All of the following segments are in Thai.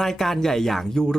รายการใหญ่อย่างยูโร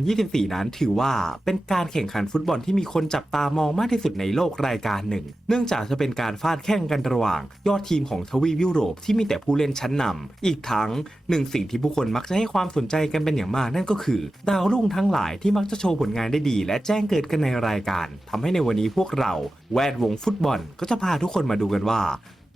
2024 นั้นถือว่าเป็นการแข่งขันฟุตบอลที่มีคนจับตามองมากที่สุดในโลกรายการหนึ่ง เนื่องจากจะเป็นการฟาดแข่งกันระหว่าง ยอดทีมของทวีปยุโรปที่มีแต่ผู้เล่นชั้นนำอีกทั้งหนึ่งสิ่งที่ผู้คนมักจะให้ความสนใจกันเป็นอย่างมากนั่นก็คือ ดาวรุ่งทั้งหลายที่มักจะโชว์ผลงานได้ดี และแจ้งเกิดกันในรายการทำให้ในวันนี้พวกเรา แวดวงฟุตบอล ก็จะพาทุกคนมาดูกันว่า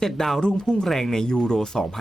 เจ็ดดาวรุ่งพุ่งแรงในยูโร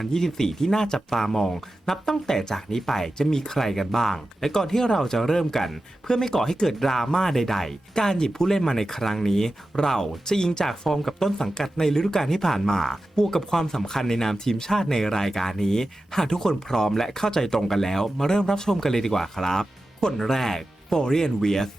2024 ที่น่าจับตามอง นับตั้งแต่จากนี้ไปจะมีใครกันบ้าง และก่อนที่เราจะเริ่มกัน เพื่อไม่ก่อให้เกิดดราม่าใด ๆ การหยิบผู้เล่นมาในครั้งนี้ เราจะยิงจากฟอร์มกับต้นสังกัดในฤดูกาลที่ผ่านมา บวกกับความสำคัญในนามทีมชาติในรายการนี้ หากทุกคนพร้อมและเข้าใจตรงกันแล้ว มาเริ่มรับชมกันเลยดีกว่าครับ คนแรกฟอร์เรียนเวียส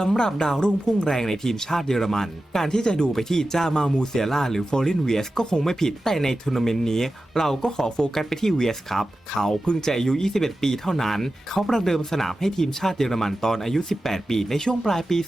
สำหรับดาวรุ่งพุ่งแรงในทีมชาติเยอรมัน การที่จะดูไปที่จามามูเซียล่าหรือโฟลินเวียสก็คงไม่ผิด แต่ในทัวร์นาเมนต์นี้ เราก็ขอโฟกัสไปที่เวียสครับ เขาเพิ่งจะอายุ 21 ปีเท่านั้น เขาประเดิมสนามให้ทีมชาติเยอรมันตอนอายุ 18 ปี ในช่วงปลายปี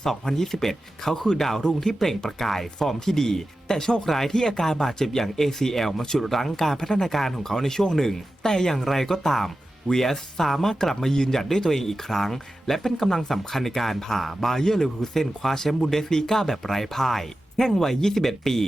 2021 เขาคือดาวรุ่งที่เปล่งประกายฟอร์มที่ดี แต่โชคร้ายที่อาการบาดเจ็บอย่าง ACL มาฉุดรั้งการพัฒนาการของเขาในช่วงหนึ่ง แต่อย่างไรก็ตาม เวีสสามารถกลับมายืนหยัดด้วยตัวเองอีกครั้ง และเป็นกำลังสำคัญในการผ่าบาเยอร์เลเวอร์คูเซนคว้าแชมป์บุนเดสลีกาแบบไร้พ่าย แข่งวัย 21 ปี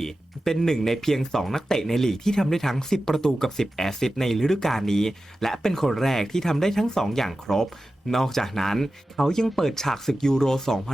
เป็นหนึ่งในเพียง 2 นักเตะในลีกที่ทำได้ทั้ง 10 ประตูกับ 10 แอสซิสต์ในฤดูกาลนี้ และเป็นคนแรกที่ทำได้ทั้ง 2 อย่างครบ นอกจากนั้น เขายังเปิดฉากศึกยูโร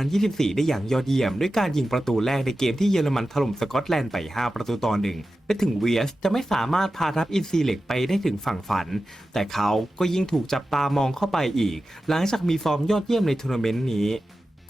2024 ได้อย่างยอดเยี่ยม ด้วยการยิงประตูแรกในเกมที่เยอรมันถล่มสกอตแลนด์ไป 5 ประตูต่อหนึ่งและถึงเวียสจะไม่สามารถพาทัพอินซีเล็กไปได้ถึงฝั่งฝัน แต่เขาก็ยิ่งถูกจับตามองเข้าไปอีก หลังจากมีฟอร์มยอดเยี่ยมในทัวร์นาเมนต์นี้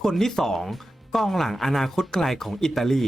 คนที่ 2 กองหลังอนาคตไกลของอิตาลี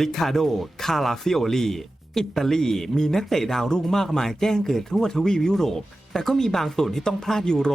ริคาโด คาราฟิโอลีอิตาลีมีนักเตะดาวรุ่งมากมายแจ้งเกิดทั่วทวีปยุโรป แต่ก็มีบางส่วนที่ต้องพลาดยูโร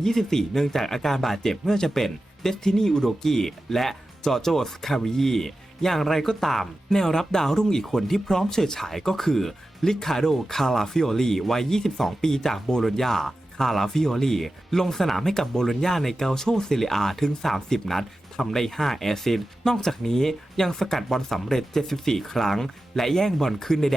2024 เนื่องจากอาการบาดเจ็บไม่ว่าจะเป็นเดสตินีอุโดกิและจอโจสคาวิยีอย่างไรก็ตาม แนวรับดาวรุ่งอีกคนที่พร้อมเฉิดฉายก็คือริคาโด คาราฟิโอลีวัย 22 ปีจากโบโลญญา คาราฟิโอลีลงสนามให้กับโบโลญญาในเกาโชเซเรียอาถึง 30 นัดทำได้ 5 แอสซิสต์นอกจากนี้ยังสกัดบอลสำเร็จ 74 ครั้ง และแย่งบอลขึ้นในแด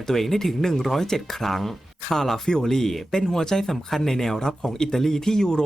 นตัวเองได้ถึง 107 ครั้ง คาราฟิโอลีเป็นหัวใจสำคัญในแนวรับของอิตาลีที่ยูโร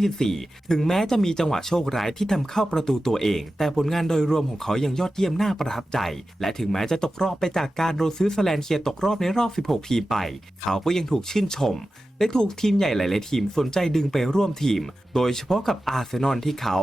2024 ถึงแม้จะมีจังหวะโชคร้ายที่ทำเข้าประตูตัวเอง แต่ผลงานโดยรวมของเขายังยอดเยี่ยมน่าประทับใจ และถึงแม้จะตกรอบไปจากการโดนซื้อสแลนเคียตกรอบในรอบ 16 ทีมไป เขาก็ยังถูกชื่นชม และถูกทีมใหญ่หลาย ๆ ทีมสนใจดึงไปร่วมทีม โดยเฉพาะกับอาร์เซนอลที่เขา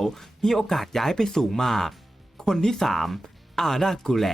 มีโอกาสย้ายไปสูงมาก คนที่ 3 อาดากูแล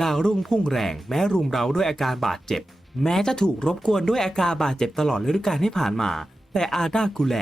ดาวรุ่งพุ่งแรงแม้รุมเร้าด้วยอาการบาดเจ็บ แม้จะถูกรบกวนด้วยอาการบาดเจ็บตลอดฤดูกาลที่ผ่านมา แต่อาดากูแล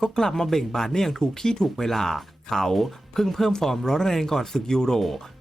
ก็กลับมาเบ่งบานได้อย่างถูกที่ถูกเวลา เขาเพิ่งเพิ่มฟอร์มร้อนแรงก่อนศึกยูโร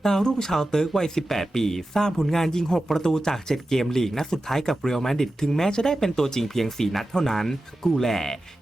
ดาวรุ่งชาวเติร์กวัย 18 ปี สร้างผลงานยิง 6 ประตูจาก 7 เกมลีกนัดสุดท้ายกับเรอัลมาดริดถึงแม้จะได้เป็นตัวจริงเพียง 4 นัดเท่านั้น กูแล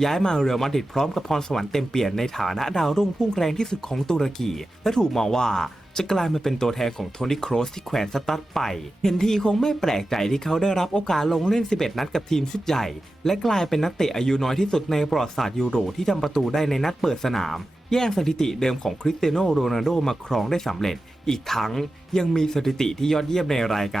ย้ายมาเรอัลมาดริดพร้อมกับพรสวรรค์เต็มเปี่ยมในฐานะดาวรุ่งพุ่งแรงที่สุดของตุรกี และถูกมองว่า จะกลายมาเป็นตัวแทนของโทนี่โครสที่แขวนสตั๊ดไป เห็นทีคงไม่แปลกใจที่เขาได้รับโอกาสลงเล่น 11 นัดกับทีมชุดใหญ่ และกลายเป็นนักเตะอายุน้อยที่สุดในประวัติศาสตร์ยูโรที่ทำประตูได้ในนัดเปิดสนาม แย่งสถิติเดิมของคริสเตียโนโรนัลโดมาครองได้สำเร็จ อีกทั้งยังมีสถิติที่ยอดเยี่ยมในรายก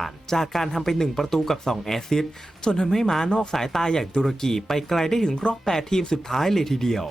าร จากการทำไป 1 ประตูกับ 2 แอสซิสต์จนทำให้ม้านอกสายตาอย่างตุรกีไปไกลได้ถึงรอบ8ทีมสุดท้ายเลยทีเดียว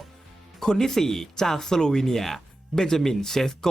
คนที่ 4 จากสโลวีเนีย เบนจามินเซสโก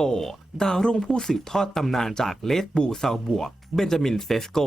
ดาวรุ่งผู้สืบทอดตำนานจากเลสบูซาบวก เบนจามินเซสโก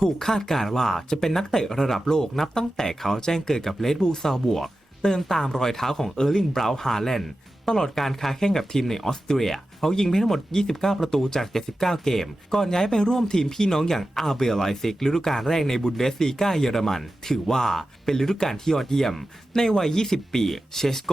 ถูกคาดการว่าจะเป็นนักเตะระดับโลกนับตั้งแต่เขาแจ้งเกิดกับเลสบูซาบวก เดินตามรอยเท้าของเออร์ลิงบราวน์ฮาแลนด์ตลอดการค้าแข่งกับทีมในออสเตรีย เขายิงไปทั้งหมด 29 ประตูจาก 79 เกม ก่อนย้ายไปร่วมทีมพี่น้องอย่างอาเบลไลซิกฤดูกาลแรกในบุนเดสลีกาเยอรมัน ถือว่าเป็นฤดูกาลที่ยอดเยี่ยม ในวัย 20 ปี เชสโก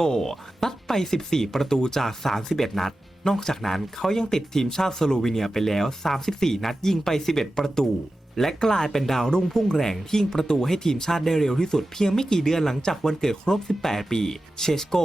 ตัดไป 14 ประตูจาก 31 นัด นอกจากนั้นเขายังติดทีมชาติสโลวีเนียไปแล้ว 34 นัดยิงไป 11 ประตู และกลายเป็นดาวรุ่งพุ่งแรงที่ยิงประตูให้ทีมชาติได้เร็วที่สุดเพียงไม่กี่เดือนหลังจากวันเกิดครบ 18 ปี เชสโก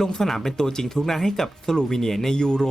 ลงสนามเป็นตัวจริงทุกนัดให้กับสโลวีเนียในยูโร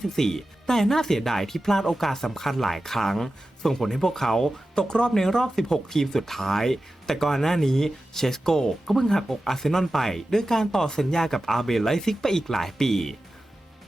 2024 แต่น่าเสียดายที่พลาดโอกาสสำคัญหลายครั้ง ส่งผลให้พวกเขาตกรอบในรอบ 16 ทีมสุดท้าย แต่ก่อนหน้านี้เชสโกก็เพิ่งหักอกอาร์เซนอลไป ด้วยการต่อสัญญากับอาร์เบลไลซิกไปอีกหลายปี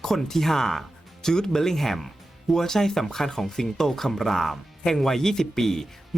คนที่ 5 จูด เบลลิงแฮม หัวใจสำคัญของสิงโตคำราม แห่งวัย 20 ปี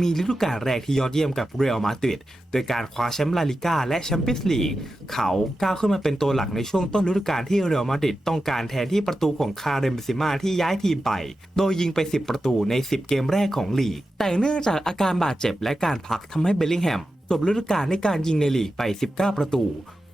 มีฤดูกาลแรกที่ยอดเยี่ยมกับเรอัลมาดริดโดยการคว้าแชมป์ลาลิก้าและแชมเปี้ยนส์ลีก เขาก้าวขึ้นมาเป็นตัวหลักในช่วงต้นฤดูกาลที่เรอัลมาดริดต้องการแทนที่ประตูของคาเรมเบนเซิม่าที่ย้ายทีมไป โดยยิงไป 10 ประตูใน 10 เกมแรกของลีก แต่เนื่องจากอาการบาดเจ็บและการพักทำให้เบลลิงแฮมจบฤดูกาลในการยิงในลีกไป 19 ประตู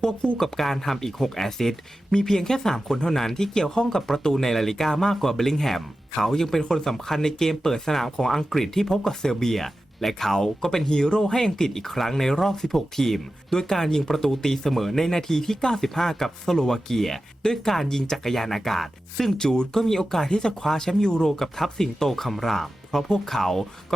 ควบคู่กับการทำอีก 6 แอสซิสต์มีเพียงแค่ 3 คนเท่านั้นที่เกี่ยวข้องกับประตูในลาลิก้ามากกว่าเบลลิงแฮม เขายังเป็นคนสำคัญในเกมเปิดสนามของอังกฤษที่พบกับเซอร์เบีย และเขาก็เป็นฮีโร่ให้อังกฤษอีกครั้งในรอบ 16 ทีมโดยการยิงประตูตีเสมอในนาทีที่ 95 กับสโลวาเกีย ด้วยการยิงจักรยานอากาศ ซึ่งจูดก็มีโอกาสที่จะคว้าแชมป์ยูโรกับทัพสิงโตคำราม เพราะพวกเขาก็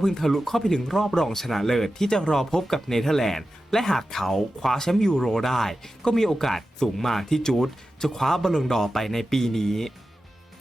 เพิ่งทะลุเข้าไปถึงรอบรองชนะเลิศที่จะรอพบกับเนเธอร์แลนด์ และหากเขาคว้าแชมป์ยูโรได้ ก็มีโอกาสสูงมากที่จูดจะคว้าบอลลงดอไปในปีนี้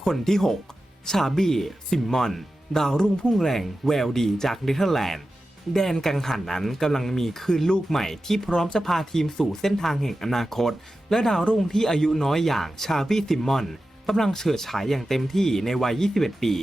คนที่ 6 ชาบี้ซิมมอน ดาวรุ่งพุ่งแรงแววดีจากเนเธอร์แลนด์แดนกังหันนั้นกำลังมีคลื่นลูกใหม่ที่พร้อมจะพาทีมสู่เส้นทางแห่งอนาคต และดาวรุ่งที่อายุน้อยอย่างชาบี้ซิมมอนกำลังเฉิดฉายอย่างเต็มที่ในวัย 21 ปี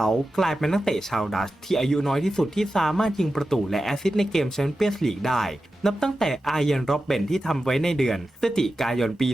เขากลายเป็นนักเตะชาวดัชที่อายุน้อยที่สุดที่สามารถยิงประตูและแอสซิสต์ในเกมแชมเปี้ยนส์ลีกได้ นับตั้งแต่อายันโรบเบนที่ทำไว้ในเดือนพฤศจิกายนปี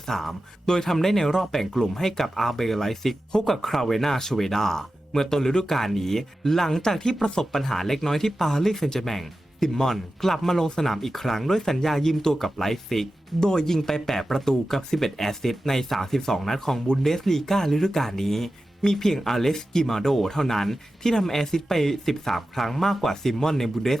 2003 โดยทำได้ในรอบแบ่งกลุ่มให้กับอาเบไลซิกพบกับคราเวนาชเวดาเมื่อต้นฤดูกาลนี้ หลังจากที่ประสบปัญหาเล็กน้อยที่ปารีสแซงต์แชมงซิมมอนกลับมาลงสนามอีกครั้งด้วยสัญญายืมตัวกับไลฟ์ซิก โดยยิงไป 8 ประตูกับ 11 แอสซิสต์ใน 32 นัดของบุนเดสลีกาฤดูกาลนี้ มีเพียงอเล็กซ์กิมาโดเท่านั้นที่ทำแอซิสไป 13 ครั้งมากกว่าซิมมอนในบุนเดส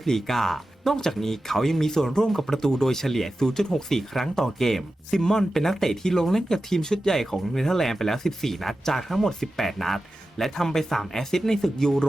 ลีกานอกจากนี้เขายังมีส่วนร่วมกับประตูโดยเฉลี่ย 0.64 ครั้งต่อเกม ซิมมอนเป็นนักเตะที่ลงเล่นกับทีมชุดใหญ่ของเนเธอร์แลนด์ไปแล้ว 14 นัด จากทั้งหมด 18 นัด และทำไป 3 แอสซิสต์ในศึกยูโร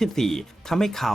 2024 ทำให้เขา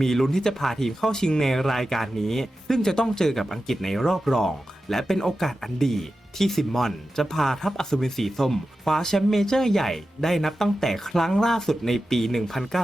มีลุ้นที่จะพาทีมเข้าชิงในรายการนี้ ซึ่งจะต้องเจอกับอังกฤษในรอบรอง และเป็นโอกาสอันดี ที่ซิมมอนจะพาทัพอัศวินสีส้มคว้าแชมป์เมเจอร์ใหญ่ได้นับตั้งแต่ครั้งล่าสุดในปี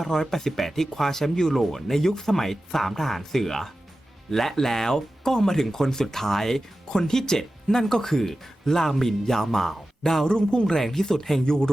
1988 ที่คว้าแชมป์ยูโรในยุคสมัย 3 ทหารเสือ และแล้วก็มาถึงคนสุดท้าย คนที่ 7 นั่นก็คือ ลามินยามาลดาวรุ่งพุ่งแรงที่สุดแห่งยูโร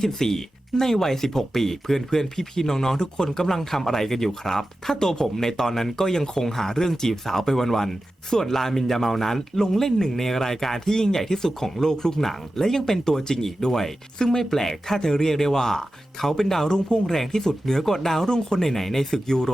2024 ในวัย 16 ปี เพื่อนๆพี่ๆน้องๆ ทุกคนกำลังทำอะไรกันอยู่ครับ ถ้าตัวผมในตอนนั้นก็ยังคงหาเรื่องจีบสาวไปวันๆ ส่วนลามินยาเมาลนั้นลงเล่นหนึ่งในรายการที่ยิ่งใหญ่ที่สุดของโลกลูกหนัง และยังเป็นตัวจริงอีกด้วย ซึ่งไม่แปลกถ้าจะเรียกได้ว่า เขาเป็นดาวรุ่งพุ่งแรงที่สุดเหนือกว่าดาวรุ่งคนไหนๆในศึกยูโร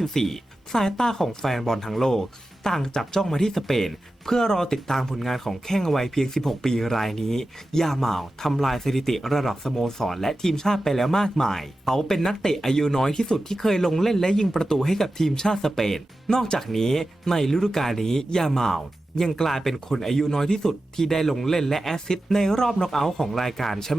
2024 สายตาของแฟนบอลทั้งโลก ต่างจับจ้องมาที่สเปน เพื่อรอติดตามผลงานของแข้งวัยเพียง 16 ปีรายนี้ ยาหมาลทำลายสถิติระดับสโมสรและทีมชาติไปแล้วมากมาย เขาเป็นนักเตะอายุน้อยที่สุดที่เคยลงเล่นและยิงประตูให้กับทีมชาติสเปน นอกจากนี้ในฤดูกาลนี้ยาหมาลยังกลายเป็นคนอายุน้อยที่สุดที่ได้ลงเล่นและแอสซิสในรอบน็อกเอาท์ของรายการแชม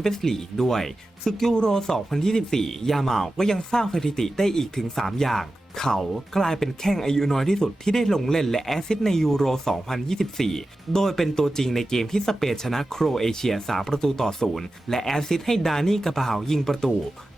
เปี้ยนส์ลีกด้วย ศึกยูโร 2024 ยาหมาลก็ยังสร้างสถิติได้อีกถึง 3 อย่าง เขากลายเป็นแข้งอายุน้อยที่สุดที่ได้ลงเล่นและแอซิสในยูโร 2024 โดยเป็นตัวจริงในเกมที่สเปนชนะโครเอเชีย 3 ประตูต่อศูนย์และแอซิสให้ดานี่กาบายิงประตู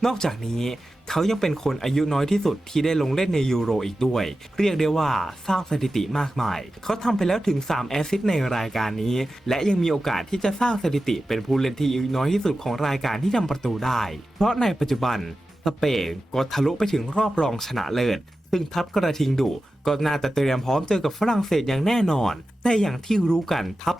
นอกจากนี้เขายังเป็นคนอายุน้อยที่สุดที่ได้ลงเล่นในยูโรอีกด้วย เรียกได้ว่าสร้างสถิติมากมาย เขาทำไปแล้วถึง 3 แอซิสในรายการนี้ และยังมีโอกาสที่จะสร้างสถิติเป็นผู้เล่นที่อายุน้อยที่สุดของรายการที่ทำประตูได้ เพราะในปัจจุบัน สเปนก็ทะลุไปถึงรอบรองชนะเลิศ ซึ่งทัพกระทิงดุ ก็น่าจะเตรียมพร้อมเจอกับฝรั่งเศสอย่างแน่นอน แต่อย่างที่รู้กันทัพ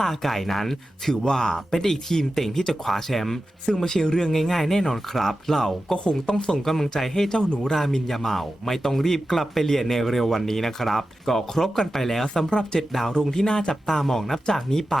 ตาไก่นั้น ถือว่าเป็นอีกทีมเต่งที่จะคว้าแชมป์ซึ่งไม่ใช่เรื่องง่ายๆ แน่นอนครับ เราก็คงต้องส่งกำลังใจให้เจ้าหนูรามินยาเมา ไม่ต้องรีบกลับไปเรียนในเร็ววันนี้นะครับ ก็ครบกันไปแล้วสำหรับ 7 ดาวรุ่งที่น่าจับตามองนับจากนี้ไป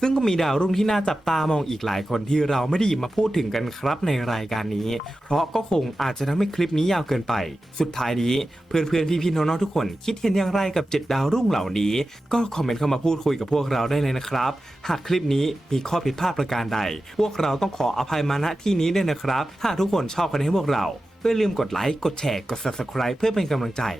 ซึ่งก็มีดาวรุ่งที่น่าจับตามองอีกหลายคนที่เราไม่ได้หยิบมาพูดถึงกันครับในรายการนี้ เพราะก็คงอาจจะทำให้คลิปนี้ยาวเกินไป สุดท้ายนี้เพื่อนๆพี่ๆน้องๆทุกคนคิดเห็นอย่างไรกับ 7 ดาวรุ่งเหล่านี้ ก็คอมเมนต์เข้ามาพูดคุยกับพวกเราได้เลยนะครับ หากคลิปนี้มีข้อผิดพลาดประการใด พวกเราต้องขออภัยมาณที่นี้ด้วยนะครับ ถ้าทุกคนชอบคอนเทนต์พวกเราอย่าลืมกดไลค์ กดแชร์ กด subscribe เพื่อเป็นกำลังใจ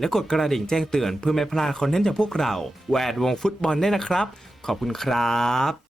และกดกระดิ่งแจ้งเตือนเพื่อไม่พลาดคอนเทนต์จากพวกเรา แวดวงฟุตบอลได้นะครับ ขอบคุณครับ